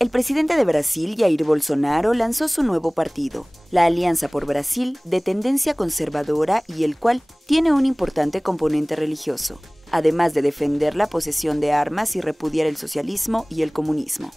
El presidente de Brasil, Jair Bolsonaro, lanzó su nuevo partido, la Alianza por Brasil, de tendencia conservadora y el cual tiene un importante componente religioso, además de defender la posesión de armas y repudiar el socialismo y el comunismo.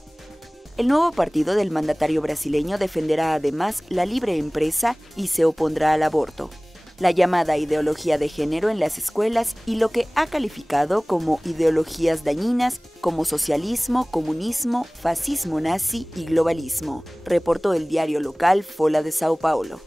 El nuevo partido del mandatario brasileño defenderá además la libre empresa y se opondrá al aborto, la llamada ideología de género en las escuelas y lo que ha calificado como ideologías dañinas como socialismo, comunismo, fascismo nazi y globalismo, reportó el diario local Fola de Sao Paulo.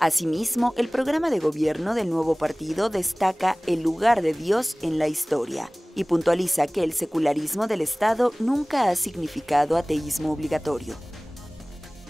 Asimismo, el programa de gobierno del nuevo partido destaca el lugar de Dios en la historia y puntualiza que el secularismo del Estado nunca ha significado ateísmo obligatorio.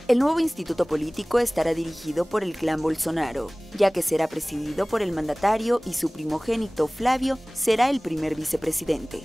El nuevo instituto político estará dirigido por el clan Bolsonaro, ya que será presidido por el mandatario y su primogénito Flavio será el primer vicepresidente.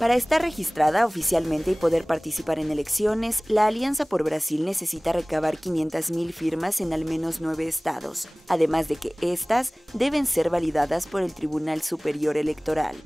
Para estar registrada oficialmente y poder participar en elecciones, la Alianza por Brasil necesita recabar 500.000 firmas en al menos nueve estados, además de que estas deben ser validadas por el Tribunal Superior Electoral.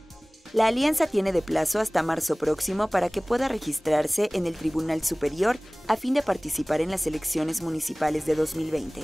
La alianza tiene de plazo hasta marzo próximo para que pueda registrarse en el Tribunal Superior a fin de participar en las elecciones municipales de 2020.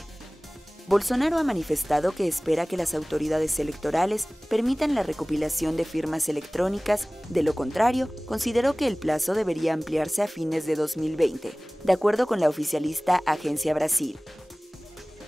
Bolsonaro ha manifestado que espera que las autoridades electorales permitan la recopilación de firmas electrónicas, de lo contrario, consideró que el plazo debería ampliarse a fines de 2020, de acuerdo con la oficialista Agencia Brasil.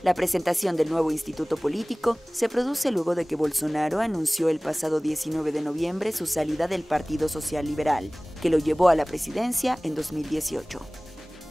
La presentación del nuevo instituto político se produce luego de que Bolsonaro anunció el pasado 19 de noviembre su salida del Partido Social Liberal, que lo llevó a la presidencia en 2018.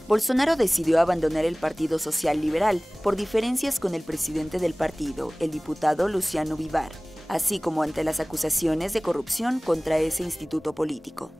Bolsonaro decidió abandonar el Partido Social Liberal por diferencias con el presidente del partido, el diputado Luciano Vivar, así como ante las acusaciones de corrupción contra ese instituto político.